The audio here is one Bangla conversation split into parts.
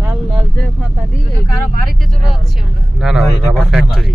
লাল লাল যে পাতা দিয়ে কারও বাড়িতে চলে যাচ্ছি আমরা না না রাবার ফ্যাক্টরি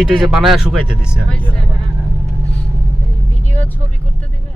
এটা যে বানায় শুকাইতে দিছে হয়েছে, হ্যাঁ। ভিডিও ছবি করতে দিবে?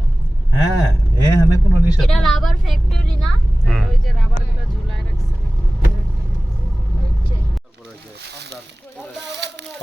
হ্যাঁ এখানে কোনো নিষেধ এটা রাবার ফ্যাক্টরি না? ওই যে রাবারগুলো ঝুলায় রাখছে।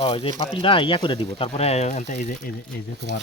ও যে পাতিলটা ইয়া করে দিব তারপরে এই যে এই যে তোমার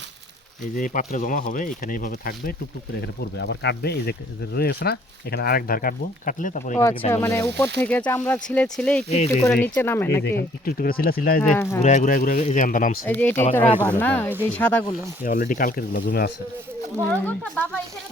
এই যে এই পাত্রে জমা হবে এখানে এইভাবে থাকবে টুকটুক করে এখানে পড়বে আবার কাটবে এই যে রয়েছে না এখানে আরেক ধার কাটবো কাটলে তারপরে আচ্ছা মানে উপর থেকে চামড়া ছিলে ছিলে একটু একটু করে নিচে নামে নাকি একটু একটু করে ছিলা ছিলা এই যে হ্যাঁ, হ্যাঁ। ঘুরায় ঘুরায় ঘুরায় এই যে আন্দা নামছে এই যে এটাই তো রাবার না এই যে এই সাদাগুলো এই অলরেডি কালকেরগুলো জমে আছে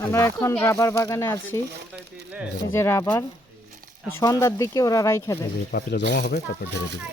আমরা এখন রাবার বাগানে আছি এই যে রাবার সন্ধ্যার দিকে ওরা রাইখা এই দেবে যে পাতিলে জমা হবে তারপর ধরে দিব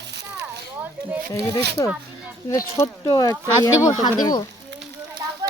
এই যে দেখছ ছোট্ট একটা হাত দেবো হাত দেবো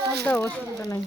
অসুবিধা নাই।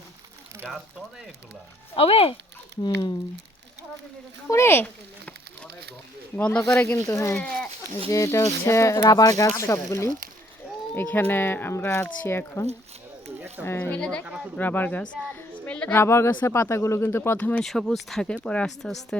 ওবে হুম। ওরে! বন্ধ করে কিন্তু হ্যাঁ। এই যে এটা হচ্ছে রাবার গাছ সবগুলি। এখানে আমরা আছি এখন। রাবার গাছ। রাবার গাছের পাতাগুলো কিন্তু প্রথমে সবুজ থাকে পরে আস্তে আস্তে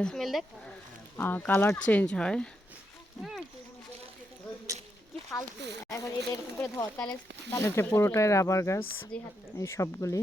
কালার চেঞ্জ হয়। ফালতু। এখন এটা এরকম করে ধর তাহলে এটা পুরোটাই রাবার গাছ এই সবগুলি।